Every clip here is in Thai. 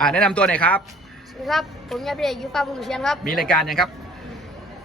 อ่าแนะนำตัวหน่อยครับ สวัสดีครับ ผมยาพิเดชยุฟ้าบุญเชียงครับ มีรายการยังครับ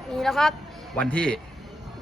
นี่แล้วครับ วันที่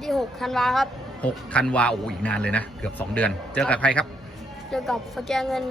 ที่6ธันวาครับ 6ธันวาโอ้โหอีกนานเลยนะ เกือบ 2 เดือน เจอกับใครครับ เจอกับสแกนเงิน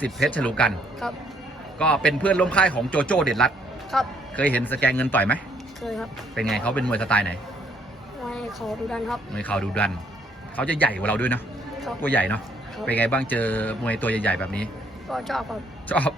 สิทธิเพชรฉลูกัน ครับ ก็เป็นเพื่อนร่วมค่ายของโจโจ้เด็ดรัตน์ครับ เคยเห็นสแกนเงินต่อยไหม เคยครับ เป็นไงเขาเป็นมวยสไตล์ไหนไม่เขาดูดันครับ มวยเข่าดูดัน เขาจะใหญ่กว่าเราด้วยเนาะครับตัวใหญ่เนาะครับเป็นไงบ้างเจอมวยตัวใหญ่ๆแบบนี้ ก็ชอบครับ ชอบ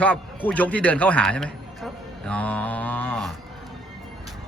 ชอบคู่ชกที่เดินเข้าหาใช่ไหมครับ อ๋อ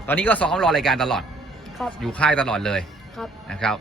ตอนนี้ก็ซ้อมรอรายการตลอด ครับ อยู่ค่ายตลอดเลยครับ นะครับ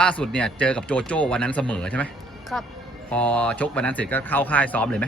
ล่าสุดเนี่ยเจอกับโจโจ้วันนั้นเสมอใช่ไหมครับ พอชกวันนั้นเสร็จก็เข้าค่ายซ้อมเลยไหม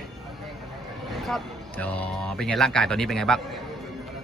ครับ อ๋อ เป็นไงร่างกายตอนนี้เป็นไงบ้าง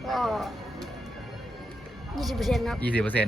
ก็ยี่สิบเปอร์เซ็นต์ครับ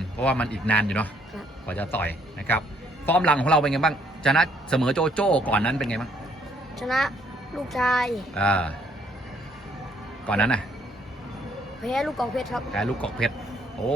20%เพราะว่ามันอีกนานอยู่เนาะครับ กว่าจะต่อยนะครับ ฟอร์มหลังของเราเป็นไงบ้าง ชนะเสมอโจโจ้ก่อนนั้นเป็นไงบ้าง ชนะ ลูกชาย อ่า ก่อนนั้นน่ะ แพ้ลูกกองเพชรครับ แพ้ลูกกอกเพชร โอ้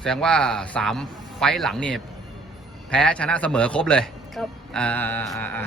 แสดงว่าสามไฟต์หลังนี่แพ้ชนะเสมอครบเลยครับ อ่าอ่าอ่า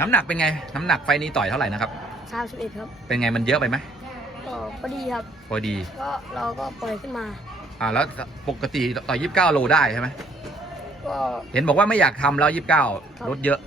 น้ำหนักเป็นไง น้ำหนักไฟต์นี้ต่อยเท่าไหร่นะครับ สามสิบเอ็ดครับเป็นไงมันเยอะไปไหมก็พอดีครับ พอดี ก็เราก็ปล่อยขึ้นมา อ่าแล้วปกติต่อย29โลได้ใช่ไหมก็ เห็นบอกว่าไม่อยากทำแล้วครับ29ลดเยอะ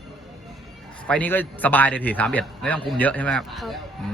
ไฟล์นี้ก็สบายเลยทีสามเอ็ดไม่ต้องคุมเยอะใช่ไหมครับครับอื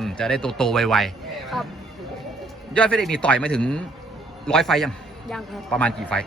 มจะได้โตโตๆไวครับๆยอดเฟรกนี่ต่อยมาถึงร้อยไฟล์ยังยังครับประมาณกี่ไฟล์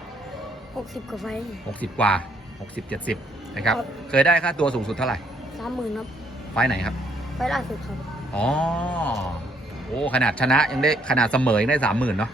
หกสิบกว่าไฟ หกสิบกว่าหกสิบเจ็ดสิบนะครับครับ เคยได้ค่าตัวสูงสุดเท่าไหร่สามหมื่นครับไฟล์ไหนครับ ไฟล่าสุดครับ อ๋อ โอ้ ขนาดชนะยังได้ขนาดเสมอยังได้สามหมื่นเนาะ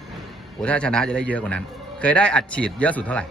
โอ้ ถ้าชนะจะได้เยอะกว่านั้น เคยได้อัดฉีดเยอะสุดเท่าไหร่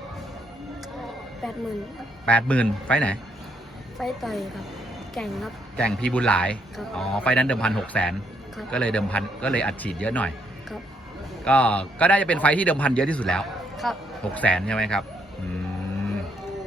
แปดหมื่นแปดหมื่นไฟล์ไหน ไฟต่อยครับแก่งครับ แก่งพีบุญหลาย ครับอ๋อ ไฟล์นั้นเดิมพันหกแสน ครับก็เลยเดิมพัน ก็เลยอัดฉีดเยอะหน่อย ครับก็ ก็ได้จะเป็นไฟล์ที่เดิมพันเยอะที่สุดแล้วครับหกแสนใช่ไหมครับ อืม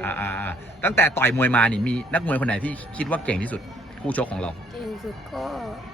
อ่าอ่าอ่าตั้งแต่ต่อยมวยมานี่มีนักมวยคนไหนที่คิดว่าเก่งที่สุดคู่ชกของเรา เก่งสุดก็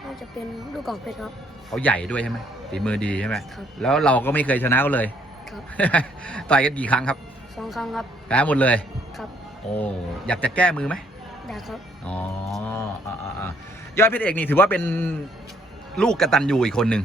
น่าจะเป็นลูกกอกเพชรครับ เขาใหญ่ด้วยใช่ไหมฝีมือดีใช่ไหมครับแล้วเราก็ไม่เคยชนะเขาเลย ครับ ต่อยกันกี่ครั้งครับ สองครั้งครับ แพ้หมดเลยครับ โอ้ อยากจะแก้มือไหม ได้ครับ อ๋ออ่าอ่าอ่ายอดเพชรเอกนี่ถือว่าเป็นลูกกระตันยูอีกคนหนึ่ง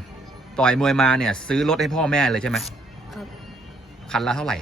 ต่อยมวยมาเนี่ยซื้อรถให้พ่อแม่เลยใช่ไหมครับคันละเท่าไหร่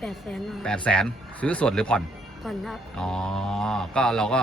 แปดแสนแปดแสนซื้อสดหรือผ่อน ผ่อนครับอ๋อ ก็เราก็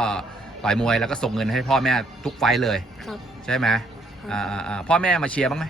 ต่อยมวยแล้วก็ส่งเงินให้พ่อแม่ทุกไฟต์เลย ครับใช่ไหมครับอ่าอ่าอ่าพ่อแม่มาเชียร์บ้างไหม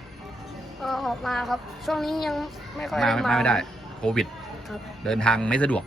ก็ออกมาครับ ช่วงนี้ยังไม่ค่อยมาได้ไม่มาไม่ได้ โควิด ครับ เดินทางไม่สะดวก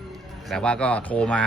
แต่ว่าก็โทรมา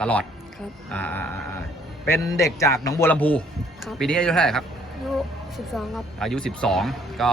ตลอดครับอ่าอ่าอ่าอ่าเป็นเด็กจากหนองบัวลำพูครับปีนี้อายุเท่าไหร่ครับอายุสิบสองครับอายุ 12 ก็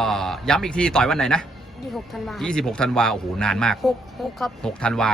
ย้ำอีกทีต่อยวันไหนนะ ยี่หกธันวา26ธันวาโอ้โหนานมาก หกหกครับ 6ธันวา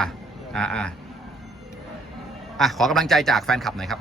อ่าอ่าอะขอกำลังใจจากแฟนคลับหน่อยครับ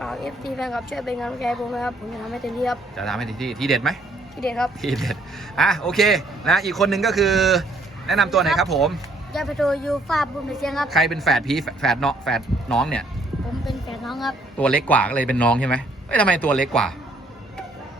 ฝากเอฟซีแฟนคลับช่วยเป็นกำลังใจให้ผมนะครับ ผมจะทำให้เต็มที่ครับ จะทำให้ที่ที่ที่เด็ดไหมที่เด็ดครับ ที่เด็ดอะโอเคนะอีกคนหนึ่งก็คือแนะนำตัวหน่อยครับผม ยาเพโตยูฟ้าบุญเชียงครับ ใครเป็นแฝดพี่แฝแฝดน้องแฝดน้องเนี่ย ผมเป็นแฟนน้องครับ ตัวเล็กกว่าก็เลยเป็นน้องใช่ไหมเอ้ยทำไมตัวเล็กกว่า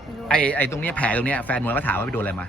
ไม่รู้ไอไอตรงเนี้ยแผลตรงเนี้ยแฟนมวยก็ถามว่าไปโดนอะไรมา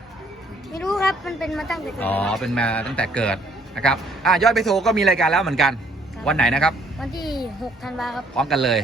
ไม่รู้ครับ มันเป็นมาตั้งแต่เกิดอ๋อ ครับ เป็นมาตั้งแต่เกิดนะครับ อะยอดไปโทก็มีรายการแล้วเหมือนกัน ครับ วันไหนนะครับ วันที่หกธันวาครับ พร้อมกันเลย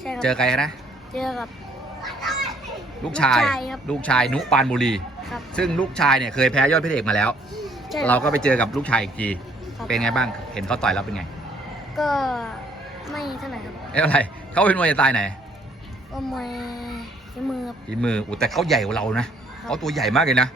ใช่ครับ เจอใครนะ เจอกับ ลูกชาย ลูกชายครับ ลูกชายนุปานบุรี ครับ ซึ่งลูกชายเนี่ยเคยแพ้ยอดเพชรเอกมาแล้ว ใช่เราก็ไปเจอกับลูกชายอีกที ครับ เป็นไงบ้าง เห็นเขาต่อยแล้วเป็นไงก็ไม่เท่าไหร่ครับเอ้ยอะไรเขาเป็นมวยสไตล์ไหนก็มวยฝีมือครับ ฝีมืออู้แต่เขาใหญ่กว่าเรานะครับ เขาตัวใหญ่มากเลยนะ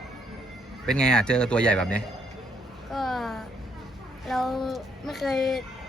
เป็นไงอะ เจอตัวใหญ่แบบนี้ ก็เราไม่เคย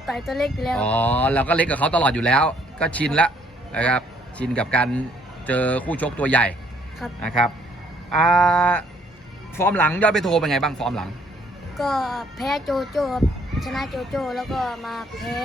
ต่อยตัวเล็กอยู่แล้วอ๋อ เราก็เล็กกับเขาตลอดอยู่แล้ว ก็ชินละนะครับ ชินกับการเจอคู่ชกตัวใหญ่ครับ นะครับ อ่า ฟอร์มหลังยอดไปโทเป็นไงบ้าง ฟอร์มหลัง ก็แพ้โจโจ้ครับชนะโจโจ้แล้วก็มาแพ้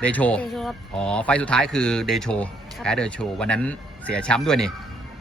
เดโช เตโชครับ อ๋อ ไฟล์สุดท้ายคือเดโช ครับ แพ้เดโช วันนั้นเสียแชมป์ด้วยนี่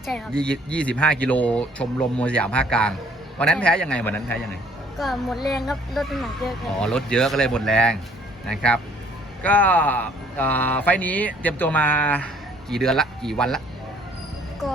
ใช่ครับ ยี่ยี่สิบห้ากิโลชมรมมวยสยามภาคกลาง วันนั้นแพ้ยังไงวันนั้นแพ้ยังไง ก็หมดแรงครับลดน้ำหนักเยอะครัอ๋บอลดเยอะก็เลยหมดแรงนะครับ ก็เอ่อไฟล์นี้เตรียมตัวมากี่เดือนละกี่วันละ ก็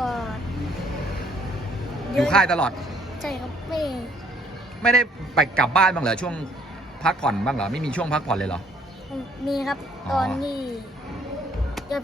อยู่ค่ายตลอด ใช่ครับไม่ ไม่ได้ไปกลับบ้านบ้างเหรอช่วงพักผ่อนบ้างเหรอไม่มีช่วงพักผ่อนเลยเหรอ มีครับอ๋อตอนที่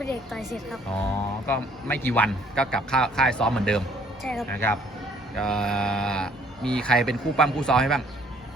พระเอกต่อยเสร็จครับ อ๋อ ก็ไม่กี่วันก็กลับค่าค่ายซ้อมเหมือนเดิม ใช่ครับนะครับเอ่อมีใครเป็นคู่ปั้มคู่ซ้อมให้บ้าง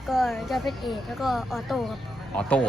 ก็ยอดเพชรเอกแล้วก็ออโต้ครับ ออโต้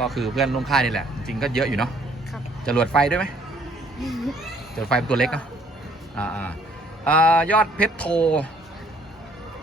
ก็คือเพื่อนร่วมค่ายนี่แหละ จริงๆก็เยอะอยู่เนาะ ครับจรวดไฟด้วยไหมจรวดไฟเป็นตัวเล็กเนาะ อ่าอ่าอ่ายอดเพชรโท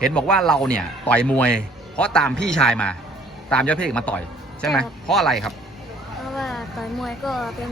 เห็นบอกว่าเราเนี่ยต่อยมวย เพราะตามพี่ชายมา ตามยอดเพชรเอกมาต่อยใช่ไหมใช่ครับ เพราะอะไรครับ เพราะว่าต่อยมวยก็เป็น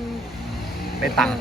เป็นตังค์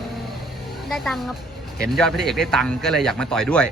ได้ตังค์ครับเห็นยอดเพชรเอกได้ตังค์ก็เลยอยากมาต่อยด้วย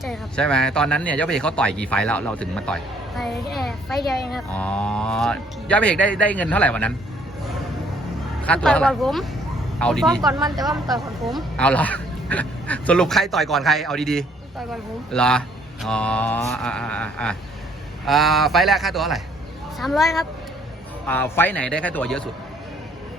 ใช่ครับ ใช่ไหมตอนนั้นเนี่ยยอดเพชรเอกเขาต่อยกี่ไฟล์แล้วเราถึงมาต่อยไปแค่ไฟล์เดียวเองครับอ๋อยอดเพชรเอกได้ได้เงินเท่าไหร่วันนั้นค่าตัวต่อยเท่าไหก่ร่อนผมเอาฟ้องดีก่อนมันแต่ว่ามันต่อยก่อนผมๆเอาเหรอ สรุปใครต่อยก่อนใครเอาดีต่อยก่อนผมๆเหรอ อ๋ออ่าอ่าอ่าอ่าอ่าไฟล์แรกค่าตัวเท่าไหร่สามร้อยครับ อ่าไฟล์ไหนได้ค่าตัวเยอะสุด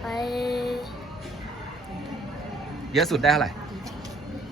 ไปเยอะสุดได้เท่าไหร่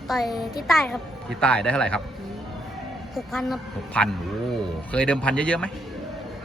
ต่อยที่ใต้ครับที่ใต้ได้เท่าไหร่ครับหกพันครับ หกพันโอ้เคยเดิมพันเยอะๆไหม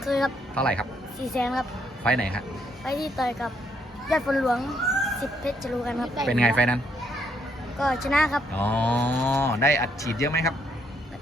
เคยครับเท่าไหร่ครับ สี่แสนครับ ไฟล์ไหนครับไปที่ต่อยกับยอดฝนหลวงสิบเพชรจรูกันครับเป็นไงไฟล์นั้น ก็ชนะครับ อ๋อได้อัดฉีดเยอะไหมครับ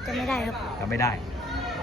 จะไม่ได้ครับจำไม่ได้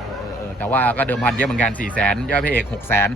เออเออเออแต่ว่าก็เดิมพันเยอะเหมือนกัน4ี่แสนยอดพระเอก6 0แสน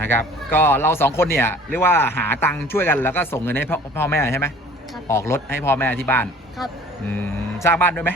นะครับ ก็เราสองคนเนี่ยเรียกว่าหาตังค์ช่วยกันแล้วก็ส่งเงินให้พ่อพ่อแม่ใช่ไหมครับออกรถให้พ่อแม่ที่บ้านครับอืมสร้างบ้านด้วยไหม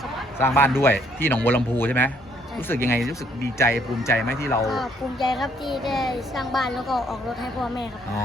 ครับสร้างบ้านด้วยที่หนองบัวลำพูใช่ไหมใช่รู้สึกยังไงรู้สึกดีใจภูมิใจไหมที่เรา ก็ภูมิใจครับที่ได้สร้างบ้านแล้วก็ออกรถให้พ่อแม่ครับ อ๋อ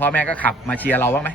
พ่อแม่ก็ขับมาเชียร์เราบ้างไหม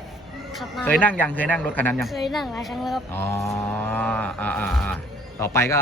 ขับมาเคยนั่งยังเคยนั่งรถคันนั้นยังเคยนั่งหลายครั้งแล้วครับอ๋ออ่าอ่าอ่าต่อไปก็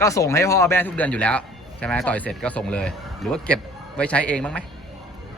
ก็ส่งให้พ่อแม่ทุกเดือนอยู่แล้วใช่ไหมครับต่อยเสร็จก็ส่งเลย หรือว่าเก็บไว้ใช้เองบ้างไหม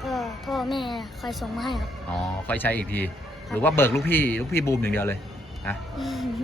ก็พ่อแม่คอยส่งมาให้ครับอ๋อค่อยใช้อีกที หรือว่าเบิกลูกพี่ลูกพี่บูมอย่างเดียวเลยนะ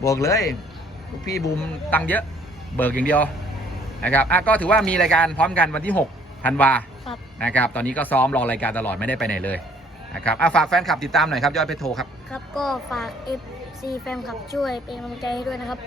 บวกเลยลูกพี่บูมตังค์เยอะเบิกอย่างเดียวนะครับอะก็ถือว่ามีรายการพร้อมกันวันที่6ธันวาครับนะครับ ตอนนี้ก็ซ้อมรอรายการตลอดไม่ได้ไปไหนเลย นะครับอะฝากแฟนคลับติดตามหน่อยครับยอดเพชรโทครับ ครับก็ฝาก FC แฟนคลับช่วยเป็นกำลังใจให้ด้วยนะครับ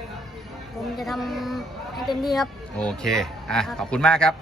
ผมจะทำให้เต็มที่ครับ โอเคอะครับ ขอบคุณมากครับ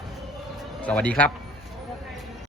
สวัสดีครับ